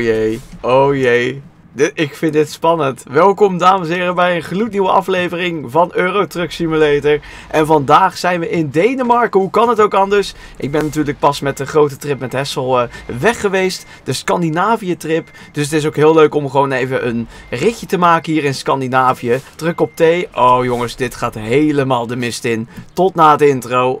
Oh jee, oh jee. Dit, ik vind dit spannend. Welkom dames en heren bij een gloednieuwe aflevering van Euro Truck Simulator. En vandaag zijn we in Denemarken. Hoe kan het ook anders? Ik ben natuurlijk pas met de grote trip met Hessel uh, weg geweest. De Scandinavië trip. Dus het is ook heel leuk om gewoon even een ritje te maken hier in Scandinavië. Druk op thee. Oh jongens, dit gaat helemaal de mist in. Tot na de intro.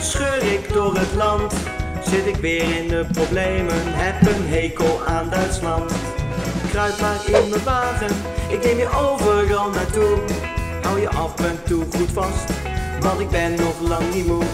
scheur ik door het land. Zit ik weer in de problemen, heb een hekel aan Duitsland. Kruip maar in mijn wagen, ik neem je overal naartoe. Hou je af en toe goed vast, want ik ben nog lang niet moe.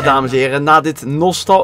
Dames en heren, na dit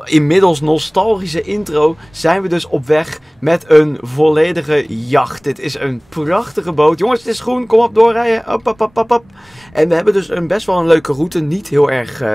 inmiddels nostalgische intro zijn we dus op weg met een volledige jacht. Dit is een prachtige boot. Jongens, het is groen, kom op, doorrijden. Hop, hop, hop, hop. En we hebben dus een best wel een leuke route, niet heel erg... Uh,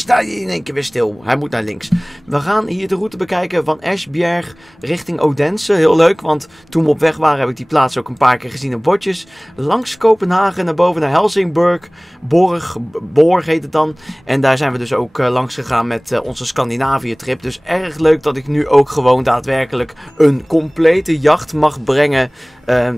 sta je in één keer weer stil. Hij moet naar links. We gaan hier de route bekijken van Esbjerg richting Odense. Heel leuk, want toen we op weg waren heb ik die plaats ook een paar keer gezien op bordjes. Langs Kopenhagen naar boven naar Helsingborg. Borg, Borg heet het dan. En daar zijn we dus ook uh, langs gegaan met uh, onze Scandinavië trip. Dus erg leuk dat ik nu ook gewoon daadwerkelijk een complete jacht mag brengen. Uh,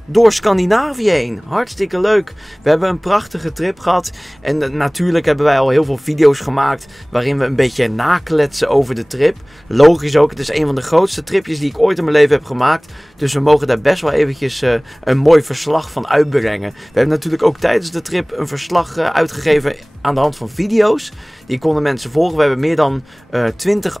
door Scandinavië heen. Hartstikke leuk. We hebben een prachtige trip gehad. En uh, natuurlijk hebben wij al heel veel video's gemaakt. Waarin we een beetje nakletsen over de trip. Logisch ook. Het is een van de grootste tripjes die ik ooit in mijn leven heb gemaakt. Dus we mogen daar best wel eventjes uh, een mooi verslag van uitbrengen. We hebben natuurlijk ook tijdens de trip een verslag uh, uitgegeven aan de hand van video's. Die konden mensen volgen. We hebben meer dan uh, 20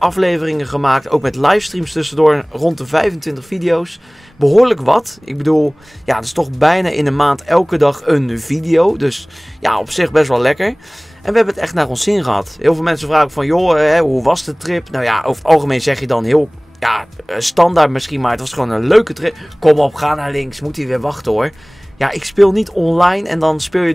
afleveringen gemaakt. Ook met livestreams tussendoor. Rond de 25 video's. Behoorlijk wat. Ik bedoel, ja, het is toch bijna in een maand elke dag een video. Dus ja, op zich best wel lekker. En we hebben het echt naar ons zin gehad. Heel veel mensen vragen van, joh, hè, hoe was de trip? Nou ja, over het algemeen zeg je dan heel ja, standaard misschien, maar het was gewoon een leuke trip. Kom op, ga naar links. Moet hij weer wachten hoor. Ja, ik speel niet online en dan speel je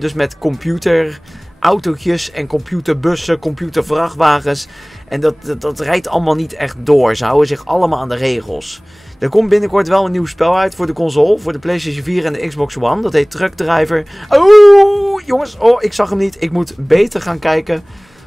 dus met computer autootjes en computerbussen, computervrachtwagens. En dat, dat, rijdt allemaal niet echt door. Ze houden zich allemaal aan de regels. Er komt binnenkort wel een nieuw spel uit voor de console, voor de PlayStation 4 en de Xbox One. Dat heet Truck Driver. Oh, jongens, oh, ik zag hem niet. Ik moet beter gaan kijken.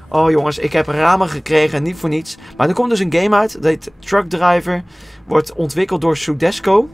Oh jongens, ik heb ramen gekregen, niet voor niets. Maar er komt dus een game uit, dat heet Truck Driver. Wordt ontwikkeld door Sudesco.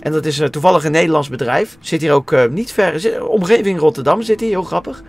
En dat is uh, toevallig een Nederlands bedrijf. Zit hier ook uh, niet ver, omgeving Rotterdam zit hier, heel grappig.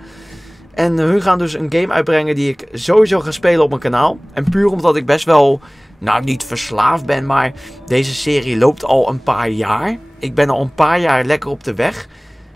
En hun gaan dus een game uitbrengen die ik sowieso ga spelen op mijn kanaal. En puur omdat ik best wel, nou niet verslaafd ben, maar deze serie loopt al een paar jaar. Ik ben al een paar jaar lekker op de weg.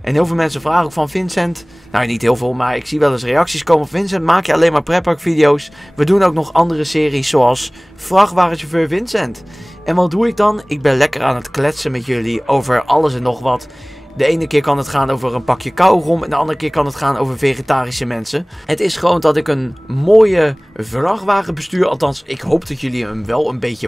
En heel veel mensen vragen ook van Vincent, nou niet heel veel, maar ik zie wel eens reacties komen. Vincent, maak je alleen maar preppark video's? We doen ook nog andere series zoals Vrachtwagenchauffeur Vincent. En wat doe ik dan? Ik ben lekker aan het kletsen met jullie over alles en nog wat. De ene keer kan het gaan over een pakje kauwgom en de andere keer kan het gaan over vegetarische mensen. Het is gewoon dat ik een mooie vrachtwagen bestuur. Althans, ik hoop dat jullie hem wel een beetje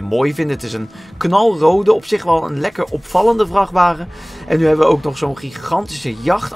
mooi vinden. Het is een knalrode, op zich wel een lekker opvallende vrachtwagen. En nu hebben we ook nog zo'n gigantische jacht.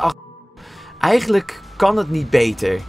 Eigenlijk kan het niet beter.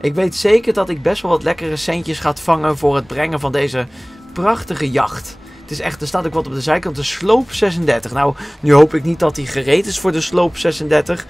Ik weet zeker dat ik best wel wat lekkere centjes ga vangen voor het brengen van deze prachtige jacht. Het is echt, er staat ook wat op de zijkant, de sloop 36. Nou, nu hoop ik niet dat hij gereed is voor de sloop 36.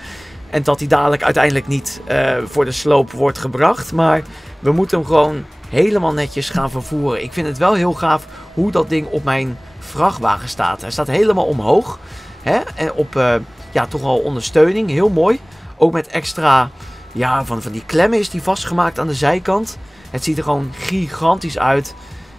En dat hij dadelijk uiteindelijk niet uh, voor de sloop wordt gebracht. Maar we moeten hem gewoon helemaal netjes gaan vervoeren. Ik vind het wel heel gaaf hoe dat ding op mijn vrachtwagen staat. Hij staat helemaal omhoog. Hè? En op uh, ja, toch al ondersteuning. Heel mooi. Ook met extra, ja, van, van die klemmen is die vastgemaakt aan de zijkant. Het ziet er gewoon gigantisch uit.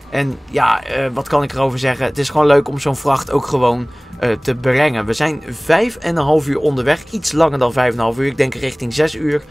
En ja, uh, wat kan ik erover zeggen? Het is gewoon leuk om zo'n vracht ook gewoon uh, te brengen. We zijn 5,5 uur onderweg. Iets langer dan 5,5 uur. Ik denk richting 6 uur.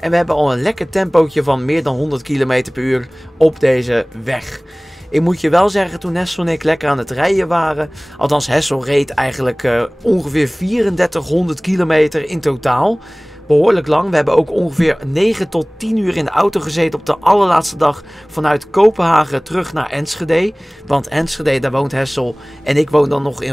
En we hebben al een lekker tempootje van meer dan 100 km per uur op deze weg. Ik moet je wel zeggen, toen Hessel en ik lekker aan het rijden waren. Althans, Hessel reed eigenlijk uh, ongeveer 3400 kilometer in totaal behoorlijk lang. We hebben ook ongeveer 9 tot 10 uur in de auto gezeten op de allerlaatste dag vanuit Kopenhagen terug naar Enschede. Want Enschede, daar woont Hessel en ik woon dan nog in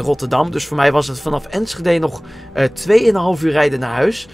Rotterdam. Dus voor mij was het vanaf Enschede nog uh, 2,5 uur rijden naar huis.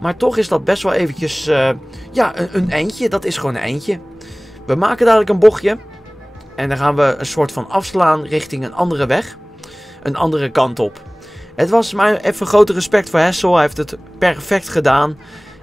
Maar toch is dat best wel eventjes uh, ja, een, een eindje. Dat is gewoon een eindje. We maken dadelijk een bochtje. En dan gaan we een soort van afslaan richting een andere weg. Een andere kant op. Het was maar even grote respect voor Hessel. Hij heeft het perfect gedaan.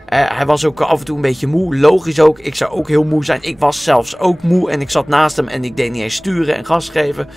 Eh, hij was ook af en toe een beetje moe. Logisch ook. Ik zou ook heel moe zijn. Ik was zelfs ook moe. En ik zat naast hem en ik deed niet eens sturen en gas geven.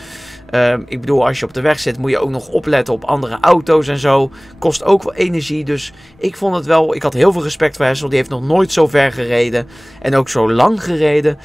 Ehm, ik bedoel, als je op de weg zit, moet je ook nog opletten op andere auto's en zo. Kost ook wel energie. Dus ik vond het wel. Ik had heel veel respect voor Hessel. Die heeft nog nooit zo ver gereden. En ook zo lang gereden.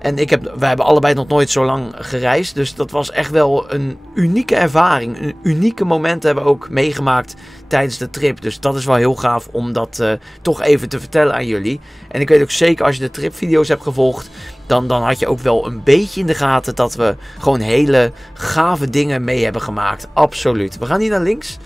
En ik heb, wij hebben allebei nog nooit zo lang gereisd. Dus dat was echt wel een unieke ervaring. Een unieke moment hebben we ook meegemaakt tijdens de trip. Dus dat is wel heel gaaf om dat uh, toch even te vertellen aan jullie. En ik weet ook zeker als je de tripvideo's hebt gevolgd. Dan, dan had je ook wel een beetje in de gaten dat we gewoon hele gave dingen mee hebben gemaakt. Absoluut. We gaan hier naar links.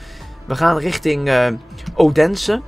We gaan richting uh, Odense.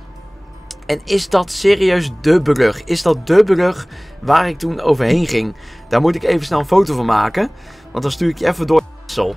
En is dat serieus de brug? Is dat de brug waar ik toen overheen ging? Daar moet ik even snel een foto van maken. Want dan stuur ik je even door. Zo.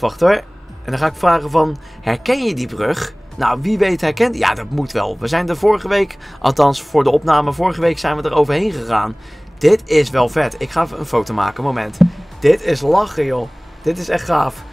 Wacht hoor. En dan ga ik vragen van, herken je die brug? Nou, wie weet herkent... Ja, dat moet wel. We zijn er vorige week, althans voor de opname, vorige week zijn we er overheen gegaan. Dit is wel vet. Ik ga even een foto maken, moment. Dit is lachen, joh. Dit is echt gaaf.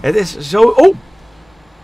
Het is zo... Oh!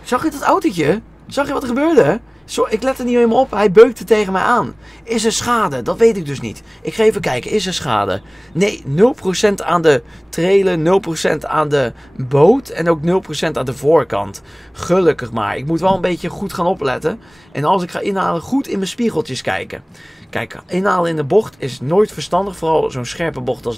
Zag je dat autootje? Zag je wat er gebeurde? Zo, ik let er niet helemaal op. Hij beukte tegen mij aan. Is er schade? Dat weet ik dus niet. Ik ga even kijken. Is er schade? Nee, 0% aan de trailer, 0% aan de boot en ook 0% aan de voorkant. Gelukkig maar. Ik moet wel een beetje goed gaan opletten. En als ik ga inhalen, goed in mijn spiegeltjes kijken. Kijk, inhalen in de bocht is nooit verstandig. Vooral zo'n scherpe bocht als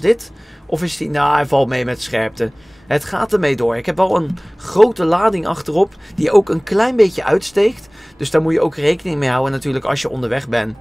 dit. Of is die, nou, hij valt mee met scherpte. Het gaat ermee door. Ik heb wel een grote lading achterop die ook een klein beetje uitsteekt. Dus daar moet je ook rekening mee houden natuurlijk als je onderweg bent.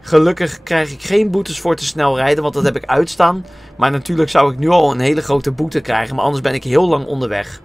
Gelukkig krijg ik geen boetes voor te snel rijden, want dat heb ik uitstaan. Maar natuurlijk zou ik nu al een hele grote boete krijgen, maar anders ben ik heel lang onderweg.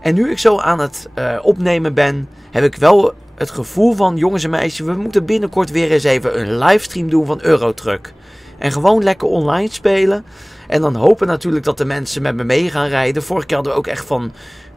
En nu ik zo aan het uh, opnemen ben, heb ik wel het gevoel van jongens en meisjes, we moeten binnenkort weer eens even een livestream doen van Eurotruck. En gewoon lekker online spelen. En dan hopen natuurlijk dat de mensen met me mee gaan rijden. Vorige keer hadden we ook echt van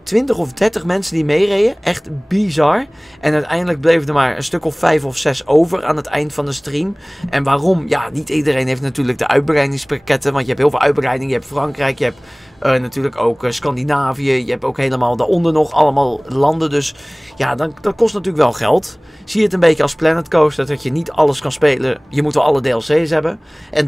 20 of 30 mensen die meereden. Echt bizar. En uiteindelijk bleven er maar een stuk of 5 of 6 over aan het eind van de stream. En waarom? Ja, niet iedereen heeft natuurlijk de uitbreidingspakketten. Want je hebt heel veel uitbreiding. Je hebt Frankrijk, je hebt uh, natuurlijk ook uh, Scandinavië. Je hebt ook helemaal daaronder nog allemaal landen. Dus ja, dan, dat kost natuurlijk wel geld. Zie je het een beetje als Planet Coaster. Dat je niet alles kan spelen. Je moet wel alle DLC's hebben. En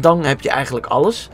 dan heb je eigenlijk alles.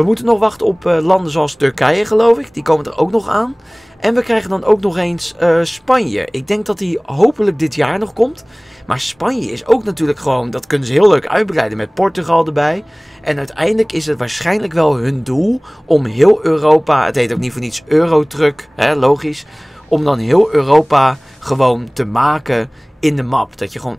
We moeten nog wachten op uh, landen zoals Turkije, geloof ik. Die komen er ook nog aan. En we krijgen dan ook nog eens uh, Spanje. Ik denk dat die hopelijk dit jaar nog komt. Maar Spanje is ook natuurlijk gewoon, dat kunnen ze heel leuk uitbreiden met Portugal erbij. En uiteindelijk is het waarschijnlijk wel hun doel om heel Europa, het heet ook niet voor niets Eurotruck, hè, logisch. Om dan heel Europa gewoon te maken in de map. Dat je gewoon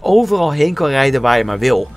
overal heen kan rijden waar je maar wil.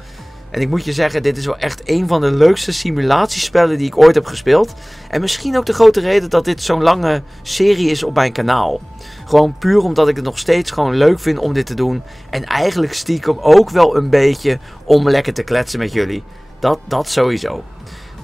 En ik moet je zeggen, dit is wel echt een van de leukste simulatiespellen die ik ooit heb gespeeld. En misschien ook de grote reden dat dit zo'n lange serie is op mijn kanaal. Gewoon puur omdat ik het nog steeds gewoon leuk vind om dit te doen. En eigenlijk stiekem ook wel een beetje om lekker te kletsen met jullie. Dat, dat sowieso.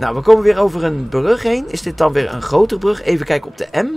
Nou, we komen weer over een brug heen. Is dit dan weer een grotere brug? Even kijken op de M.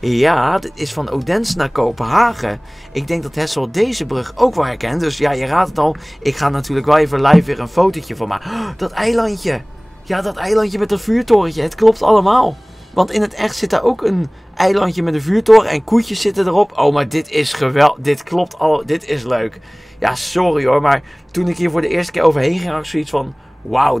Ja, dit is van Odense naar Kopenhagen. Ik denk dat Hessel deze brug ook wel herkent. Dus ja, je raadt het al. Ik ga natuurlijk wel even live weer een fotootje van maken. Oh, dat eilandje. Ja, dat eilandje met een vuurtorentje. Het klopt allemaal. Want in het echt zit daar ook een eilandje met een vuurtoren en koetjes zitten erop. Oh, maar dit is geweldig. Dit klopt al. Dit is leuk. Ja, sorry hoor. Maar toen ik hier voor de eerste keer overheen ging, had ik zoiets van... Wauw,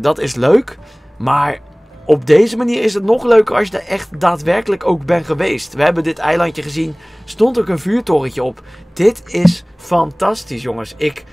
dat is leuk. Maar op deze manier is het nog leuker als je er echt daadwerkelijk ook bent geweest. We hebben dit eilandje gezien. Stond ook een vuurtorentje op. Dit is fantastisch, jongens. Ik.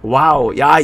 Wauw. Ja,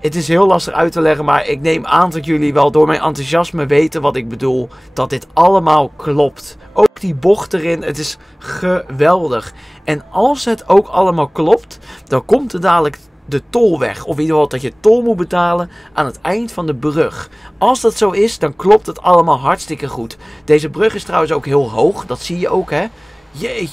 het is heel lastig uit te leggen. Maar ik neem aan dat jullie wel door mijn enthousiasme weten wat ik bedoel. Dat dit allemaal klopt. Ook die bocht erin. Het is geweldig. En als het ook allemaal klopt. Dan komt er dadelijk de tolweg. Of in ieder geval dat je tol moet betalen aan het eind van de brug. Als dat zo is, dan klopt het allemaal hartstikke goed. Deze brug is trouwens ook heel hoog. Dat zie je ook, hè. Jeetje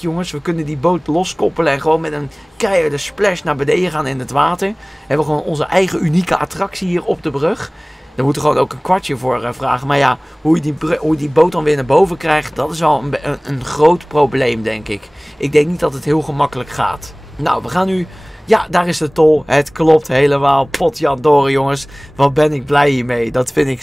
jongens, we kunnen die boot loskoppelen en gewoon met een keiharde splash naar beneden gaan in het water. We hebben gewoon onze eigen unieke attractie hier op de brug. Daar moeten we gewoon ook een kwartje voor uh, vragen. Maar ja, hoe je, die, hoe je die boot dan weer naar boven krijgt, dat is een, een, een groot probleem, denk ik. Ik denk niet dat het heel gemakkelijk gaat. Nou, we gaan nu Ja, daar is de tol. Het klopt helemaal. Potjandoren, jongens. Wat ben ik blij hiermee. Dat vind ik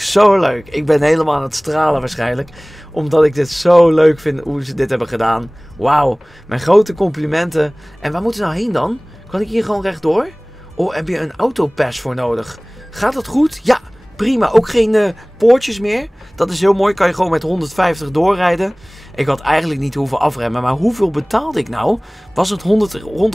zo leuk. Ik ben helemaal aan het stralen waarschijnlijk. Omdat ik dit zo leuk vind hoe ze dit hebben gedaan. Wauw. Mijn grote complimenten. En waar moeten we nou heen dan? Kan ik hier gewoon rechtdoor? Oh, heb je een autopass voor nodig? Gaat dat goed? Ja, prima. Ook geen uh, poortjes meer. Dat is heel mooi. Kan je gewoon met 150 doorrijden. Ik had eigenlijk niet hoeven afremmen. Maar hoeveel betaalde ik nou? Was het 100, rond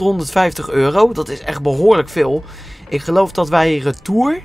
150 euro? Dat is echt behoorlijk veel. Ik geloof dat wij retour...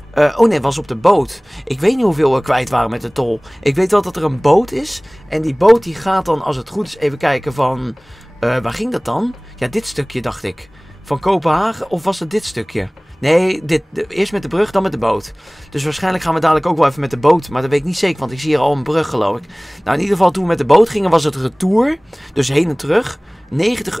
Uh, oh nee, was op de boot. Ik weet niet hoeveel we kwijt waren met de tol. Ik weet wel dat er een boot is. En die boot die gaat dan, als het goed is, even kijken van... Uh, waar ging dat dan? Ja, dit stukje dacht ik. Van Kopenhagen of was het dit stukje? Nee, dit, eerst met de brug, dan met de boot. Dus waarschijnlijk gaan we dadelijk ook wel even met de boot. Maar dat weet ik niet zeker, want ik zie hier al een brug, geloof ik. Nou, in ieder geval toen we met de boot gingen, was het retour. Dus heen en terug. 90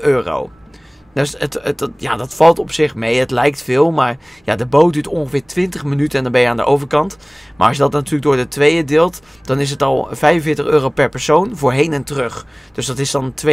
euro. Dus het, het, ja, dat valt op zich mee. Het lijkt veel, maar ja, de boot duurt ongeveer 20 minuten en dan ben je aan de overkant. Maar als je dat natuurlijk door de tweeën deelt, dan is het al 45 euro per persoon voor heen en terug. Dus dat is dan 22,50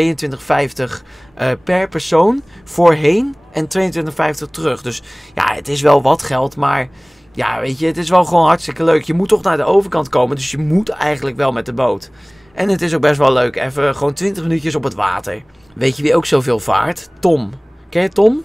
uh, per persoon voor heen en 22,50 terug. Dus ja, het is wel wat geld, maar ja, weet je, het is wel gewoon hartstikke leuk. Je moet toch naar de overkant komen, dus je moet eigenlijk wel met de boot. En het is ook best wel leuk, even gewoon 20 minuutjes op het water. Weet je wie ook zoveel vaart? Tom. Ken je Tom?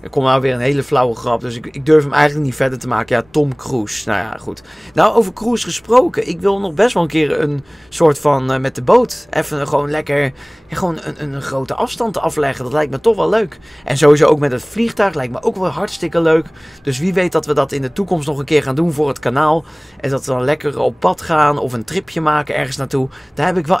Er komt nou weer een hele flauwe grap, dus ik, ik, durf hem eigenlijk niet verder te maken. Ja, Tom Cruise. Nou ja, goed. Nou, over Cruise gesproken. Ik wil nog best wel een keer een soort van uh, met de boot. Even gewoon lekker, gewoon een, een, grote afstand afleggen. Dat lijkt me toch wel leuk. En sowieso ook met het vliegtuig lijkt me ook wel hartstikke leuk. Dus wie weet dat we dat in de toekomst nog een keer gaan doen voor het kanaal. En dat we dan lekker op pad gaan of een tripje maken ergens naartoe. Daar heb ik wel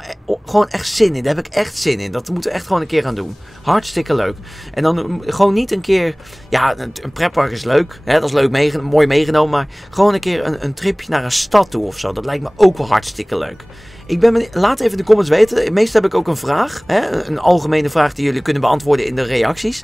e gewoon echt zin in. Daar heb ik echt zin in. Dat moeten we echt gewoon een keer gaan doen. Hartstikke leuk. En dan mm, gewoon niet een keer ja, een, pretpark is leuk. Hè, dat is leuk meegen, mooi meegenomen. Maar gewoon een keer een, een tripje naar een stad toe of zo. Dat lijkt me ook wel hartstikke leuk. Ik ben laat even in de comments weten. Meestal heb ik ook een vraag. Hè, een algemene vraag die jullie kunnen beantwoorden in de reacties.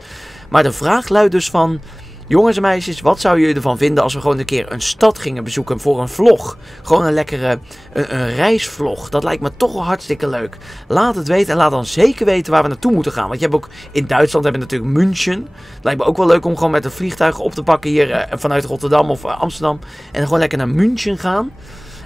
Maar de vraag luidt dus van... Jongens en meisjes, wat zouden jullie ervan vinden als we gewoon een keer een stad gingen bezoeken voor een vlog? Gewoon een lekkere een, een reisvlog. Dat lijkt me toch wel hartstikke leuk. Laat het weten en laat dan zeker weten waar we naartoe moeten gaan. Want je hebt ook in Duitsland hebben we natuurlijk München. Lijkt me ook wel leuk om gewoon met een vliegtuig op te pakken hier uh, vanuit Rotterdam of uh, Amsterdam. En gewoon lekker naar München gaan.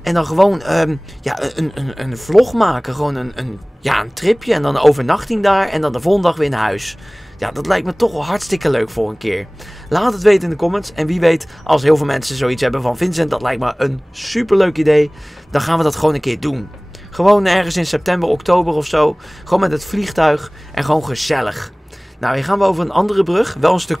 En dan gewoon um, ja, een, een, een vlog maken. Gewoon een, een, ja, een tripje en dan een overnachting daar. En dan de volgende dag weer naar huis. Ja, dat lijkt me toch wel hartstikke leuk voor een keer. Laat het weten in de comments. En wie weet, als heel veel mensen zoiets hebben van Vincent, dat lijkt me een super leuk idee. Dan gaan we dat gewoon een keer doen. Gewoon ergens in september, oktober of zo. Gewoon met het vliegtuig en gewoon gezellig. Nou, hier gaan we over een andere brug. Wel een stuk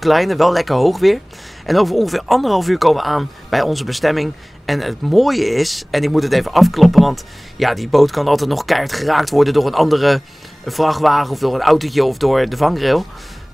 kleiner, wel lekker hoog weer. En over ongeveer anderhalf uur komen we aan bij onze bestemming. En het mooie is, en ik moet het even afkloppen, want ja, die boot kan altijd nog keihard geraakt worden door een andere vrachtwagen of door een autootje of door de vangrail.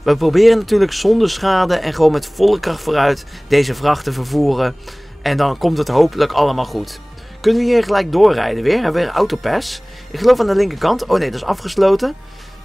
We proberen natuurlijk zonder schade en gewoon met volle kracht vooruit deze vracht te vervoeren. En dan komt het hopelijk allemaal goed. Kunnen we hier gelijk doorrijden weer? Hebben we weer een autopass? Ik geloof aan de linkerkant. Oh nee, dat is afgesloten.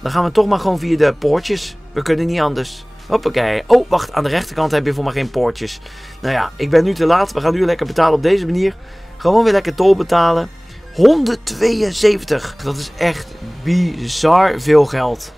Dan gaan we toch maar gewoon via de poortjes. We kunnen niet anders. Hoppakee. Oh, wacht. Aan de rechterkant heb je voor mij geen poortjes. Nou ja, ik ben nu te laat. We gaan nu lekker betalen op deze manier. Gewoon weer lekker tol betalen. 172. Dat is echt bizar veel geld.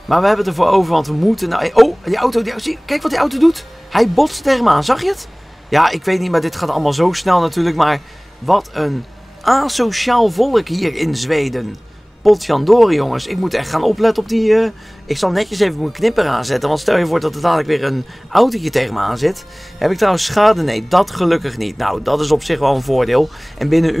Maar we hebben het ervoor over, want we moeten... Nou, oh, die auto, die, kijk wat die auto doet. Hij botst tegen me aan, zag je het? Ja, ik weet niet, maar dit gaat allemaal zo snel natuurlijk. Maar wat een asociaal volk hier in Zweden. Potjandori, jongens. Ik moet echt gaan opletten op die... Uh... Ik zal netjes even mijn knipper aanzetten. Want stel je voor dat er dadelijk weer een autootje tegen me aan zit. Heb ik trouwens schade? Nee, dat gelukkig niet. Nou, dat is op zich wel een voordeel. En binnen een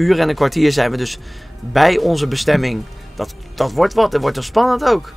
uur en een kwartier zijn we dus bij onze bestemming. Dat, dat wordt wat. Dat wordt er spannend ook.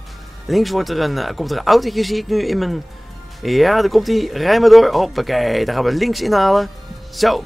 Links wordt er een, uh, komt er een autootje, zie ik nu in mijn... Ja, daar komt hij. Rij maar door. Hoppakee. Daar gaan we links inhalen. Zo.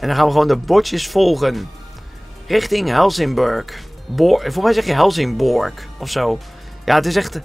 En dan gaan we gewoon de bordjes volgen. Richting Helsingborg. Voor mij zeg je Helsingborg of zo. Ja, het is echt uh,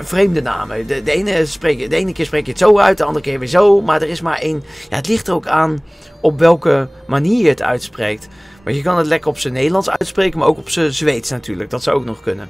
vreemde namen. De, de, ene de ene keer spreek je het zo uit, de andere keer weer zo. Maar er is maar één. Ja, het ligt er ook aan op welke manier je het uitspreekt. Want je kan het lekker op zijn Nederlands uitspreken, maar ook op zijn Zweeds natuurlijk. Dat zou ook nog kunnen.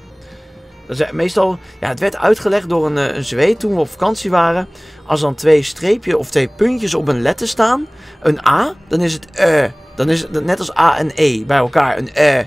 Is meestal, ja, het werd uitgelegd door een, eh, een Zweed toen we op vakantie waren. Als dan twee streepjes of twee puntjes op een letter staan, een A, dan is het E. Dan is het net als A en E bij elkaar, een E.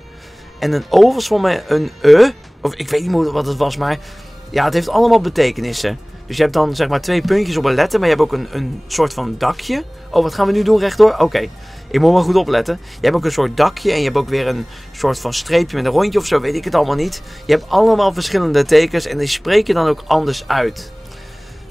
En een O was voor mij een E. Of ik weet niet wat het was, maar ja, het heeft allemaal betekenissen. Dus je hebt dan zeg maar twee puntjes op een letter, maar je hebt ook een, een soort van dakje. Oh, wat gaan we nu doen rechtdoor? Oké, ik moet maar goed opletten. Je hebt ook een soort dakje en je hebt ook weer een soort van streepje met een rondje of zo, weet ik het allemaal niet. Je hebt allemaal verschillende tekens en die spreek je dan ook anders uit.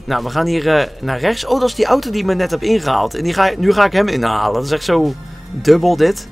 Nou, we gaan hier eh, naar rechts. Oh, dat is die auto die ik me net heb ingehaald. En die ga, nu ga ik hem inhalen. Dat is echt zo dubbel dit.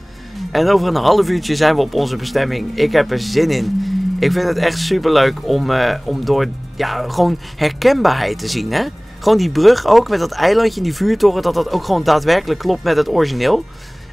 En over een half uurtje zijn we op onze bestemming. Ik heb er zin in. Ik vind het echt super leuk om, eh, om door ja, gewoon herkenbaarheid te zien. Hè? Gewoon die brug ook met dat eilandje en die vuurtoren. Dat dat ook gewoon daadwerkelijk klopt met het origineel.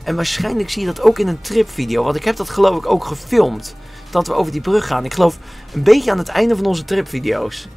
En waarschijnlijk zie je dat ook in een tripvideo. Want ik heb dat geloof ik ook gefilmd. Dat we over die brug gaan. Ik geloof een beetje aan het einde van onze tripvideo's.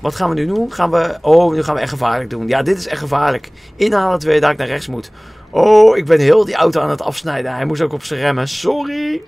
Wat gaan we nu doen? Gaan we... Oh, nu gaan we echt gevaarlijk doen. Ja, dit is echt gevaarlijk. Inhalen terwijl je daar naar rechts moet. Oh, ik ben heel die auto aan het afsnijden. Hij moest ook op zijn remmen. Sorry.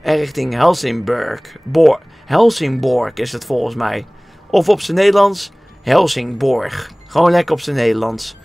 En richting Helsingborg. Bo Helsingborg is het volgens mij. Of op zijn Nederlands Helsingborg. Gewoon lekker op zijn Nederlands.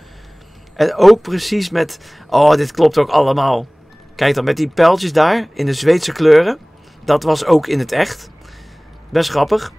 En ook precies met... Oh, dit klopt ook allemaal. Kijk dan, met die pijltjes daar in de Zweedse kleuren. Dat was ook in het echt. Best grappig.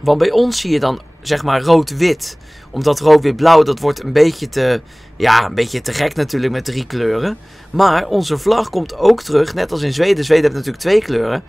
Want bij ons zie je dan zeg maar rood-wit. Omdat rood-wit-blauw, dat wordt een beetje te, ja, een beetje te gek natuurlijk met drie kleuren. Maar onze vlag komt ook terug, net als in Zweden. Zweden heeft natuurlijk twee kleuren.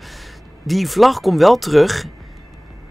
Die vlag komt wel terug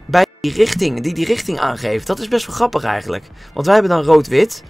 bij die richting, die die richting aangeeft. Dat is best wel grappig eigenlijk. Want wij hebben dan rood-wit.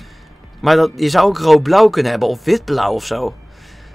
Maar dat, je zou ook rood-blauw kunnen hebben of wit-blauw of zo.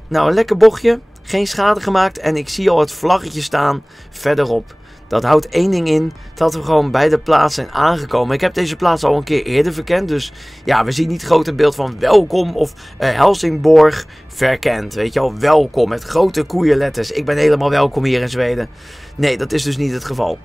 Nou, een lekker bochtje. Geen schade gemaakt. En ik zie al het vlaggetje staan verderop. Dat houdt één ding in, dat we gewoon bij de plaats zijn aangekomen. Ik heb deze plaats al een keer eerder verkend, dus ja, we zien niet grote beeld van welkom of uh, Helsingborg verkend. Weet je al, welkom met grote koeienletters. Ik ben helemaal welkom hier in Zweden. Nee, dat is dus niet het geval.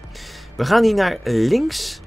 We gaan hier naar links.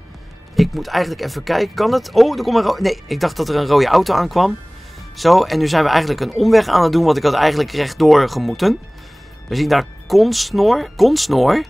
Ik moet eigenlijk even kijken, kan het? Oh, er komt een Nee, ik dacht dat er een rode auto aankwam. Zo, en nu zijn we eigenlijk een omweg aan het doen, want ik had eigenlijk rechtdoor gemoeten. We zien daar Konsnor. Konsnor?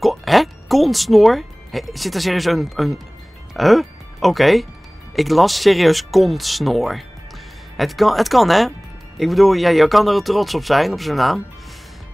Ko hè? Konsnoor? zit er serieus een... een huh? Oké. Ik las serieus kontsnoor. Het kan, het kan, hè? Ik bedoel, ja, je kan er trots op zijn, op zijn naam.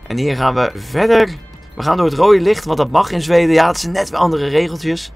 En hier gaan we verder. We gaan door het rode licht, want dat mag in Zweden. Ja, het zijn net weer andere regeltjes.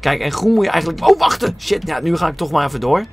Kijk, en groen moet je eigenlijk... Oh, wachten! Shit, ja, nu ga ik toch maar even door.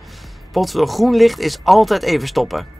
Potverdorie, groen licht is altijd even stoppen.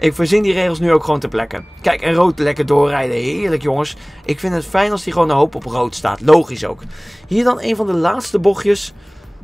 Ik verzin die regels nu ook gewoon ter plekke. Kijk, en rood lekker doorrijden. Heerlijk jongens. Ik vind het fijn als die gewoon een hoop op rood staat. Logisch ook. Hier dan een van de laatste bochtjes.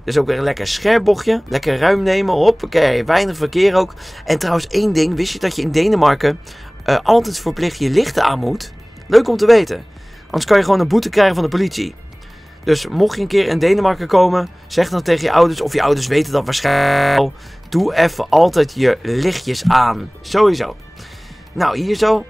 Dus ook weer een lekker scherp bochtje. Lekker ruim nemen. Hoppakee. Weinig verkeer ook. En trouwens één ding. Wist je dat je in Denemarken uh, altijd verplicht je lichten aan moet? Leuk om te weten. Anders kan je gewoon een boete krijgen van de politie. Dus mocht je een keer in Denemarken komen, zeg dan tegen je ouders, of je ouders weten dat waarschijnlijk Doe even altijd je lichtjes aan. Sowieso. Nou, hier zo.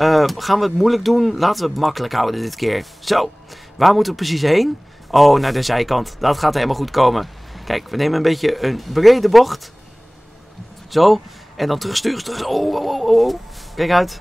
Uh, gaan we het moeilijk doen? Laten we het makkelijk houden dit keer. Zo. Waar moeten we precies heen? Oh, naar de zijkant. Dat gaat helemaal goed komen. Kijk, we nemen een beetje een brede bocht. Zo. En dan terugsturen. Terug. Oh, oh, oh, oh. Kijk uit.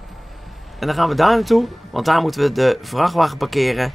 En dan gaan we daar naartoe. Want daar moeten we de vrachtwagen parkeren.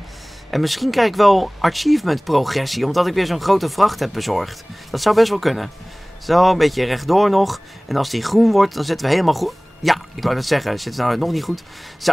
En misschien krijg ik wel achievement progressie. Omdat ik weer zo'n grote vracht heb bezorgd. Dat zou best wel kunnen. Zo, een beetje rechtdoor nog. En als die groen wordt, dan zetten we helemaal goed. Ja, ik wou net zeggen, zit nou nog niet goed. Zo,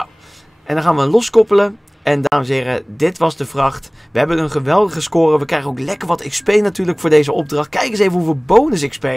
en dan gaan we loskoppelen. En dames en heren, dit was de vracht. We hebben een geweldige score. We krijgen ook lekker wat XP natuurlijk voor deze opdracht. Kijk eens even hoeveel bonus XP.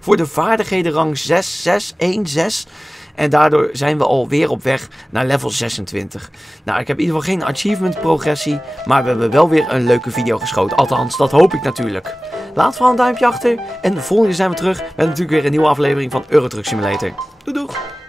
Voor de vaardigheden rang 6, 6, 1, 6. En daardoor zijn we alweer op weg naar level 26. Nou, ik heb in ieder geval geen achievement progressie. Maar we hebben wel weer een leuke video geschoten. Althans, dat hoop ik natuurlijk. Laat vooral een duimpje achter. En de volgende keer zijn we terug met natuurlijk weer een nieuwe aflevering van Eurotruck Simulator. Doei doeg!